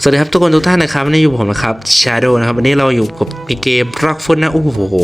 สวัสดีครับทุกคนทุกท่านนะครับวันนี่อยู่ผมนะครับ Shadow นะครับวันนี้เราอยู่กับในเกม Rock f o o t นะโอ้โห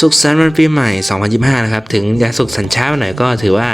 สุขสันต์วันปีใหม่ 2025 นะครับ ถึงจะสุขสันต์เช้าหน่อยก็ถือว่า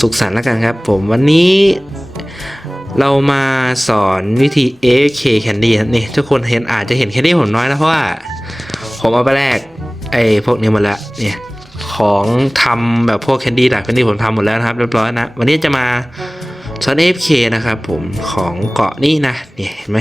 สุขสันต์แล้วกันครับ ผมวันนี้เรามาสอนวิธี AFK Candy นะนี่ทุกคนเห็นอาจจะเห็น Candy ผมน้อยนะเพราะว่า ผมเอาไปแลกไอ้พวกนี้หมดล้วเนี่ย ของทำแบบพวก Candy ดัก Candy ผมทำหมดแล้วนะครับเรียบร้อยนะ วันนี้จะมาซอน AFK นะครับผมของเกาะนี่นะเนี่ยเห็นไหม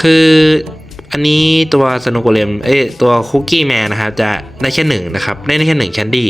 คืออันนี้ตัวสโนโกเลมเอ้ตัวคุกกี้แมนนะครับจะได้แค่หนึ่งนะครับได้แค่หนึ่งแคนดี้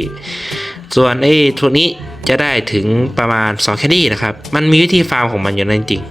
ส่วนไอ้ตัวนี้จะได้ถึงประมาณ2แคนดี้นะครับ มันมีวิธีฟาร์มของมันอยู่นั่นจริง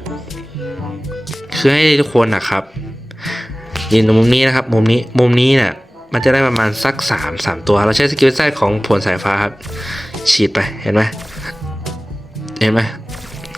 คือให้ทุกคนนะครับยืนตรงมุมนี้นะครับ มุมนี้มุมนี้เนี่ย มันจะได้ประมาณสัก 3 3 ตัว เราใช้สกิลไซของผลสายฟ้าครับฉีดไปเห็นไหมเห็นไหม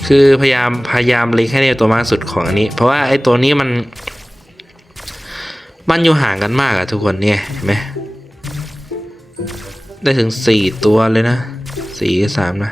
คือพยายามพยายามเล็งให้ได้ตัวมากสุดของอันนี้ เพราะว่าไอ้ตัวนี้มัน มันอยู่ห่างกันมากอะทุกคนเนี่ยเห็นไหมได้ถึงสี่ตัวเลยนะสี่สามนะ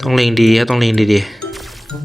ต้องเล็งดีครับต้องเล็งดี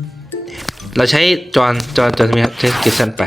ๆเราใช้จอนจอนจอนใช่ไหมครับใช้กิสันไป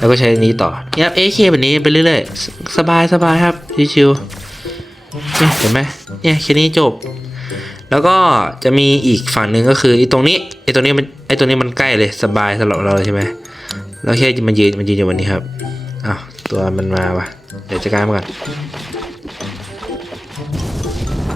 แล้วก็ใช้นี้ต่อเนี่ยครับเอเคแบบนี้ไปเรื่อยๆ สบายสบายครับ ชิวๆเนี่ยเห็นไหมเนี่ยแค่นี้จบ แล้วก็จะมีอีกฝั่งหนึ่งก็คือไอ้ตรงนี้ไอ้ตรงนี้มันไอ้ตรงนี้มันใกล้เลยสบายสำหรับเราใช่ไหมเราแค่มันยืนมันยืนอยู่วันนี้ครับอ้าวตัวมันมาวะเดี๋ยวจัดการมันก่อน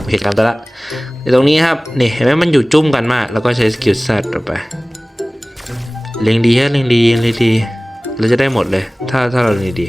เห็นแล้วแต่ละไอ้ตรงนี้ครับนี่เห็นไหมมันอยู่จุ่มกันมาก แล้วก็ใช้สกิลซัดต่อไปเล็งดีฮะเล็งดีเล็งดี เราจะได้หมดเลย ถ้าถ้าเราเล็งดี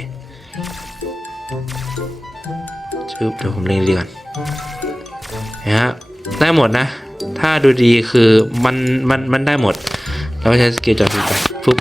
ชึบเดี๋ยวผมเล็งดีก่อนนะฮะได้หมดนะ ถ้าดูดีคือมันมันมันได้หมดแล้วก็ใช้สกิลจอดไปปุ๊บ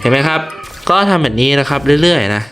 เห็นไหมครับ ก็ทำแบบนี้นะครับเรื่อยๆนะ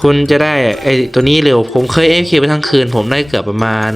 คุณจะได้ไอตัวนี้เร็ว ผมเคยเอฟเคไปทั้งคืน ผมได้เกือบประมาณ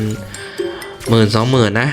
หมื่นสองหมื่นนะ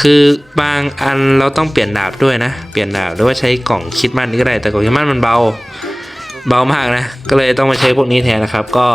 คือบางอันเราต้องเปลี่ยนดาบด้วยนะ เปลี่ยนดาบหรือว่าใช้กล่องคิดมันนี่ก็ได้แต่กล่องคิดมันมันเบาเบามากนะ ก็เลยต้องมาใช้พวกนี้แทนนะครับ ก็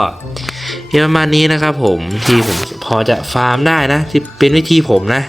ประมาณนี้นะครับ ผมที่ผมพอจะฟาร์มได้นะ ที่เป็นวิธีผมนะ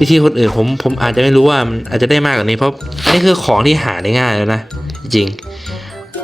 วิธีคนอื่นผมผมอาจจะไม่รู้ว่ามันอาจจะได้มากกว่านี้เพราะนี่คือของที่หาได้ง่ายแล้วนะจริง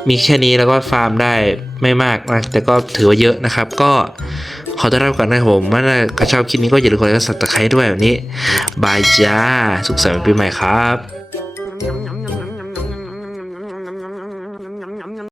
มีแค่นี้แล้วก็ฟาร์มได้ไม่มากนะแต่ก็ถือว่าเยอะนะครับ ก็ ขอต้อนรับกันนะครับผมถ้าใครชอบคลิปนี้ก็อย่าลืมกดไลค์กดซับสไครต์ด้วยแบบนี้ บายจ้า สุขสันต์วันปีใหม่ครับ yum, yum.